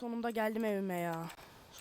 sonunda geldim evime ya.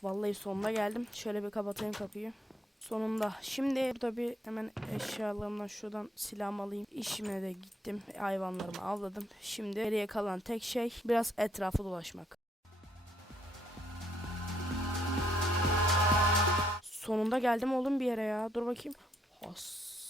Vallahi sonunda geldim. Şöyle bir kapatayım kapıyı. Sonunda. Şimdi burada bir hemen eşyalarımdan şuradan silahımı alayım. İşime de gittim. Hayvanlarımı avladım. Şimdi geriye kalan tek şey biraz etrafı dolaşmak. Sonunda geldim oğlum bir yere ya. Dur bakayım.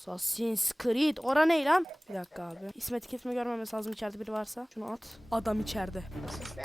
Assassin's Creed. Ora ne lan? Bir dakika abi. İsim etiketimi görmemesi lazım içeride biri varsa. Şunu at. Adam içeride.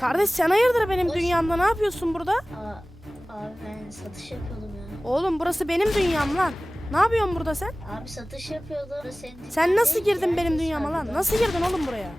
Kardeş sen hayırdır benim Hoş- dünyamda ne yapıyorsun burada? Aa, abi ben satış yapıyordum ya. Oğlum burası benim dünyam lan. Ne yapıyorsun burada sen? Abi satış yapıyordum. Burası senin Sen nasıl girdin benim dünyama lan? Nasıl girdin oğlum buraya?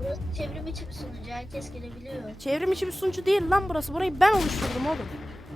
Burası çevrim içi bir sunucu. Herkes gelebiliyor. Çevrim içi bir sunucu değil lan burası. Burayı ben oluşturdum oğlum.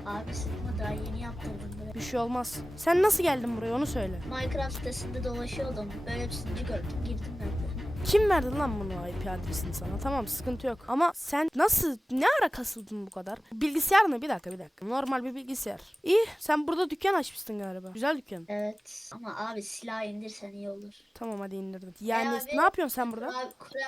Abi sıkma daha yeni yaptırdım buraya. Bir şey olmaz. Sen nasıl geldin buraya onu söyle. Minecraft sitesinde dolaşıyordum. Böyle bir sunucu gördüm. Girdim ben de. Kim verdi lan bunu IP adresini sana? Tamam sıkıntı yok. Ama sen nasıl ne ara kasıldın bu kadar? Bilgisayar ne? Bir dakika bir dakika. Normal bir bilgisayar. İyi sen burada dükkan açmışsın galiba. Güzel dükkan. Evet. Ama abi silah indirsen iyi olur. Tamam hadi indirdim. Yani abi, ne yapıyorsun sen burada? Abi kura,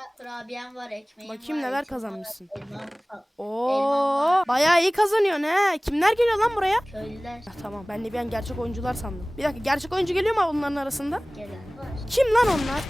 kurabiyem var, ekmeğim Bakayım var. neler etim var, kazanmışsın. elmam falan. Oo, bayağı iyi kazanıyorsun he. Kimler geliyor lan buraya? Köylüler Ah, tamam ben de bir an gerçek oyuncular sandım. Bir dakika gerçek oyuncu geliyor mu onların arasında? gelen var. Kim lan onlar?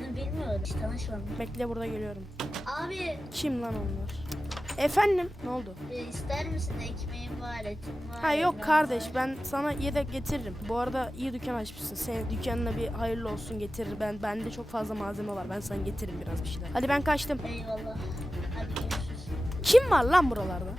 İsimlerini bilmiyorum. Hiç tanışmadım. Bekle burada geliyorum. Abi Kim lan onlar? Efendim ne oldu? e, ister misin ekmeğim var, etim var. Ha yok kardeş var. ben sana yedek getiririm. Bu arada iyi dükkan açmışsın. Senin dükkanına bir hayırlı olsun getirir. Ben bende çok fazla malzeme var. Ben sana getiririm biraz bir şeyler. Hadi ben kaçtım. Eyvallah. Hadi görüşürüz. Kim var lan buralarda?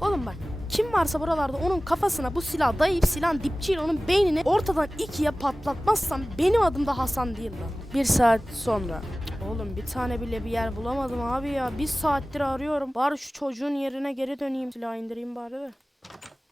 Oğlum bak kim varsa buralarda onun kafasına bu silah dayayıp silahın dipçiyle onun beynini ortadan ikiye patlatmazsam benim adım da Hasan değil lan. Bir saat sonra. Oğlum bir tane bile bir yer bulamadım abi ya. Bir saattir arıyorum. Bari şu çocuğun yerine geri döneyim. Silahı indireyim bari de.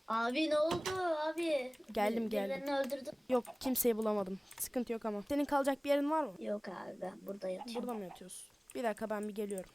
Abi ne oldu abi? Geldim, geldim. Birilerini öldürdün. Yok kimseyi bulamadım. Sıkıntı yok ama. Senin kalacak bir yerin var mı? Yok abi ben burada yatıyorum. Burada mı yatıyorsun? Bir dakika ben bir geliyorum.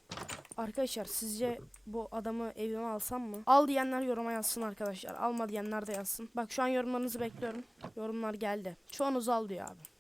Arkadaşlar sizce bu adamı evime alsam mı? Al diyenler yoruma yazsın arkadaşlar. Alma diyenler de yazsın. Bak şu an yorumlarınızı bekliyorum. Yorumlar geldi. Çoğunuz al diyor abi.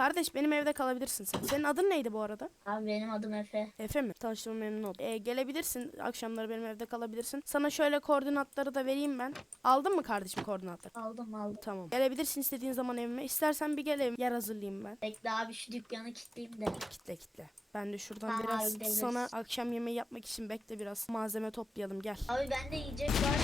Kardeş benim evde kalabilirsin sen. Senin adın neydi bu arada? Abi benim adım Efe. Efe mi? Tanıştığıma memnun oldum. Ee, gelebilirsin. Akşamları benim evde kalabilirsin. Sana şöyle koordinatları da vereyim ben. Aldın mı kardeşim koordinatları? Aldım aldım. Tamam. Gelebilirsin istediğin zaman evime. İstersen bir gel evime. Yer hazırlayayım ben. Bekle abi şu dükkanı kilitleyeyim de. Kitle kitle. Ben de şuradan Tamam biraz abi, sana akşam yemeği yapmak için bekle biraz. Malzeme toplayalım gel. Abi bende yiyecek var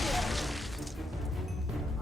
ya.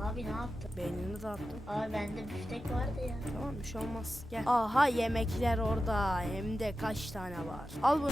Abi ne yaptın? Beynini dağıttım. Abi bende büftek vardı ya. Tamam bir şey olmaz. Gel. Aha yemekler orada. Hem de kaç tane var. Al bunu.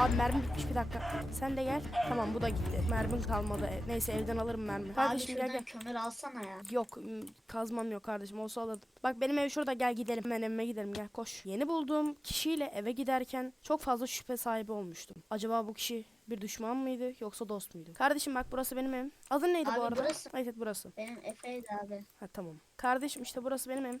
Abi mermi bitmiş bir dakika. Sen de gel. Tamam bu da gitti. Mermin kalmadı. Neyse evden alırım mermi. Abi Kardeşim gel gel. kömür alsana ya. Yok kazmam yok kardeşim olsa alırdım. Bak benim ev şurada gel gidelim. Hemen evime gidelim gel koş. Yeni bulduğum kişiyle eve giderken çok fazla şüphe sahibi olmuştum. Acaba bu kişi bir düşman mıydı yoksa dost muydu? Kardeşim bak burası benim evim. Adın neydi bu Abi arada? burası. Evet burası. Benim Efe'ydi abi. Ha tamam. Kardeşim işte burası benim evim.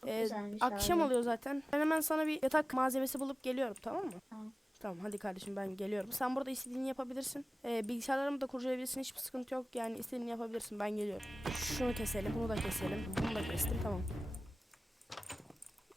Çok Ee, akşam abi. oluyor zaten. Ben hemen sana bir yatak malzemesi bulup geliyorum tamam mı? Tamam. Tamam hadi kardeşim ben geliyorum. Sen burada istediğini yapabilirsin. Ee, bilgisayarlarımı da kurcalayabilirsin. Hiçbir sıkıntı yok. Yani istediğini yapabilirsin. Ben geliyorum. Şunu keselim. Bunu da keselim. Bunu da kestim. Tamam.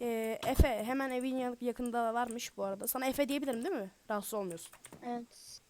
Ee, Efe hemen evin yakında varmış bu arada. Sana Efe diyebilirim değil mi? Rahatsız olmuyorsun. Evet.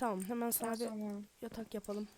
Tamam hemen sana bir yatak yapalım.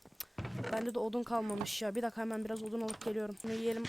Bende de odun kalmamış ya. Bir dakika hemen biraz odun alıp geliyorum. Bunu yiyelim.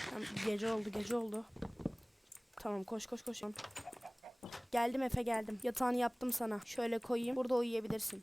Gece oldu gece oldu. Tamam koş koş koş. Geldim Efe geldim. Yatağını yaptım sana. Şöyle koyayım. Burada uyuyabilirsin.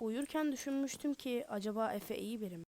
Uyurken düşünmüştüm ki acaba Efe iyi biri mi?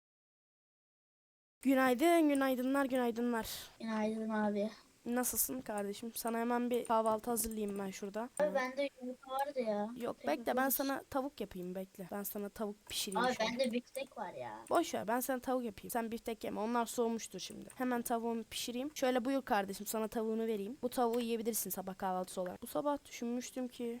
Günaydın, günaydınlar, günaydınlar. Günaydın abi. Nasılsın kardeşim? Sana hemen bir kahvaltı hazırlayayım ben şurada. Abi bende yumurta vardı ya. Yok Şöyle bekle ben sana tavuk yapayım bekle. Ben sana tavuk pişireyim Abi şöyle. bende biftek var ya. Boş ver ben sana tavuk yapayım. Sen biftek yeme. Onlar soğumuştur şimdi. Hemen tavuğumu pişireyim. Şöyle buyur kardeşim sana tavuğunu vereyim. Bu tavuğu yiyebilirsin sabah kahvaltısı olarak. Bu sabah düşünmüştüm ki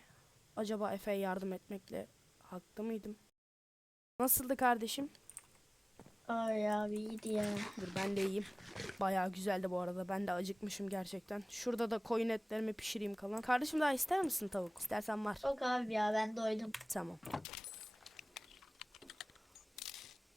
acaba Efe'ye yardım etmekle haklı mıydım? Nasıldı kardeşim? Ay abi iyiydi ya. Dur ben de yiyeyim. Bayağı güzeldi bu arada. Ben de acıkmışım gerçekten. Şurada da koyun etlerimi pişireyim kalan. Kardeşim daha ister misin tavuk? İstersen var. Yok abi ya ben doydum. Tamam.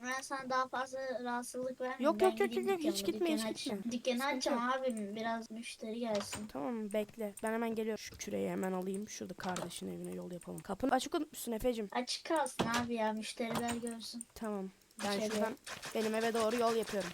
Ben sana daha fazla rahatsızlık vermeyeyim. Yok, Ben yok, yok, yok. Hiç gitme, hiç gitme. Dükkanı açacağım abim. Biraz müşteri gelsin. Tamam bekle. Ben hemen geliyorum. Şu küreyi hemen alayım. Şurada kardeşin evine yol yapalım. Kapını açık unutmuşsun Efe'cim. Açık kalsın abi ya müşteriler görsün. Tamam. Ben İçeri. şuradan benim eve doğru yol yapıyorum.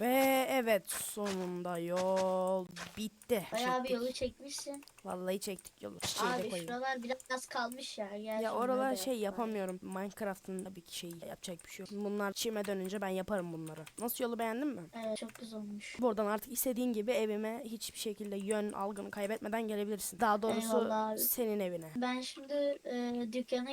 Ve evet sonunda yol bitti. Bayağı bir Çektik. yolu çekmişsin. Vallahi çektik yolu. Çiçeği de Abi koyayım. şuralar biraz kalmış ya. Gel Ya oralar da şey yap. yapamıyorum. Minecraft'ın tabii ki şey yapacak bir şey yok. Bunlar çime dönünce ben yaparım bunları. Nasıl yolu beğendin mi? Evet çok güzel olmuş. Buradan artık istediğin gibi evime hiçbir şekilde yön algını kaybetmeden gelebilirsin. Daha doğrusu Eyvallah abi. senin evine. Ben şimdi e, dükkana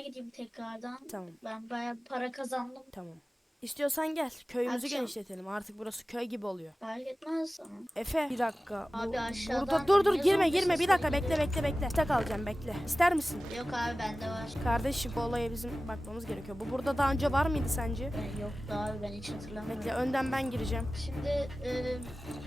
gideyim tekrardan. Tamam Ben bayağı para kazandım. tamam. İstiyorsan gel köyümüzü Akşam. genişletelim. Artık burası köy gibi oluyor. Fark etmez ama. Efe bir dakika. Bu- Abi aşağıdan Burada dur dur girme girme bir dakika bekle bekle bekle. Tek alacağım bekle. İster misin? Yok abi bende var. Kardeşim bu olaya bizim bakmamız gerekiyor. Bu burada daha önce var mıydı sence? Ben yoktu abi ben hiç hatırlamıyorum. Bekle önden ben gireceğim. Şimdi e,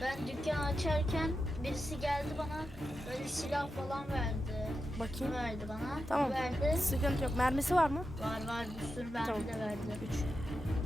ben dükkanı açarken birisi geldi bana böyle silah falan verdi. Bakayım. Verdi bana? Tamam. Verdi? Sıkıntı yok. Mermisi var mı? Var var bir sürü mermi Tamam. de verdi. 3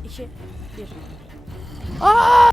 2 1 Aa!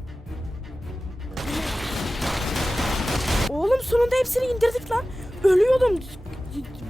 Oğlum sonunda hepsini indirdik lan. Ölüyordum.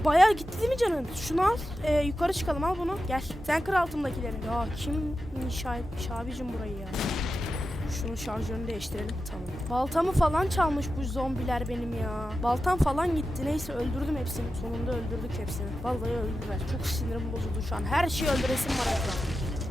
Bayağı gitti değil mi canın? Şunu al. Ee, yukarı çıkalım al bunu. Gel. Sen kır altındakileri. Ya kim inşa etmiş abicim burayı ya? Şunun şarjörünü değiştirelim. Tamam. Baltamı falan çalmış bu zombiler benim ya. Baltam falan gitti. Neyse öldürdüm hepsini. Sonunda öldürdük hepsini. Vallahi öldüler. Çok sinirim bozuldu şu an. Her şeyi öldüresim var etrafta.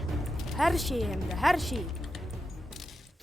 Her şeyi hem de her şeyi.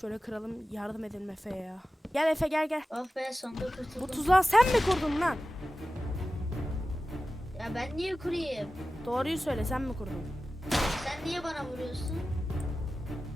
Şöyle kıralım yardım edelim Efe'ye ya. Gel Efe gel gel. Oh be sonunda kurtuldum. Bu tuzağı sen mi kurdun lan? Ya ben niye kurayım? Doğruyu söyle sen mi kurdun? Sen niye bana vuruyorsun?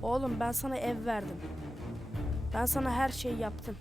Oğlum ben sana ev verdim. Ben sana her şeyi yaptım.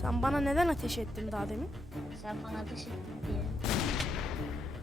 Sen bana neden ateş ettin daha demin? Sen bana ateş ettin diye.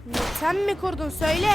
Ne, sen mi kurdun söyle.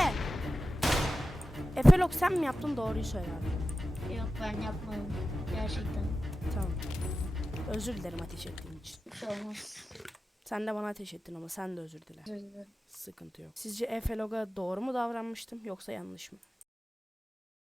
Efelok sen mi yaptın doğruyu söyle abi. Yok ben yapmadım. Gerçekten. Tamam. Özür dilerim ateş ettiğim için. Bir şey olmaz. Sen de bana ateş ettin ama sen de özür dile. Özür dilerim. Sıkıntı yok. Sizce Efelog'a doğru mu davranmıştım yoksa yanlış mı?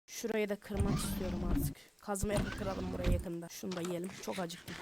Şurayı da kırmak istiyorum artık. Kazma yapıp kıralım buraya yakında. Şunu da yiyelim. Çok acıktım.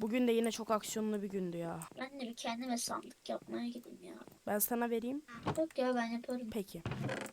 Bugün de yine çok aksiyonlu bir gündü ya. Ben de bir kendime sandık yapmaya gideyim ya. Ben sana vereyim. Yok ya ben yaparım. Peki.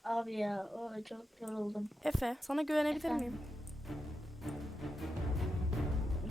Abi ya o çok yoruldum. Efe sana güvenebilir miyim?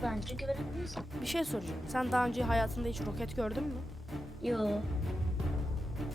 Bence güvenebiliriz. Bir şey soracağım. Sen daha önce hayatında hiç roket gördün mü? Yo.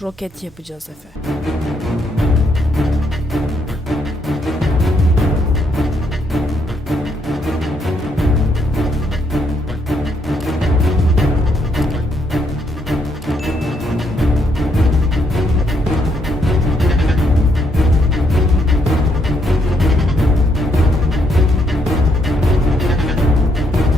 Roket yapacağız Efe.